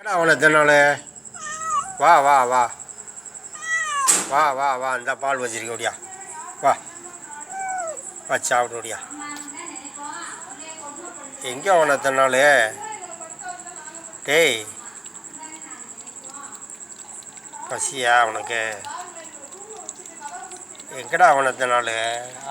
என்னடா அவனை தினாலே வா வா வா. வா வா வா. இந்த பால் வச்சிருக்க முடியா வா. வா சாப்பிட முடியா எங்கே அவனை தினாலே டேய். பசியா அவனுக்கு எங்கடா அவனை தினாலே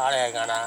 ஆளையா காணா.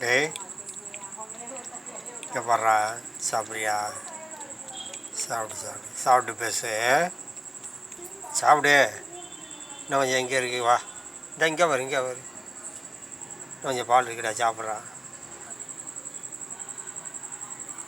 டேய் இங்கே பாடுறா சாப்பிட்றியா சாப்பிட்டு சாப்பிடு சாப்பிட்டு பேசு சாப்பிடு இன்னும் கொஞ்சம் எங்கே இருக்கு வா இந்த இங்கே வரும் இங்கே வரும் இன்னும் கொஞ்சம் பால் இருக்குடா சாப்பிட்றா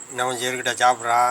இன்னும் கொஞ்சம் இருக்குடா சாப்பிட்றா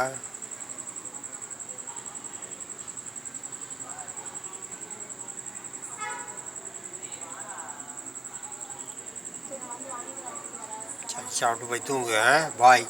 சரி சாப்பிட்டு போய் தூங்குங்க பாய்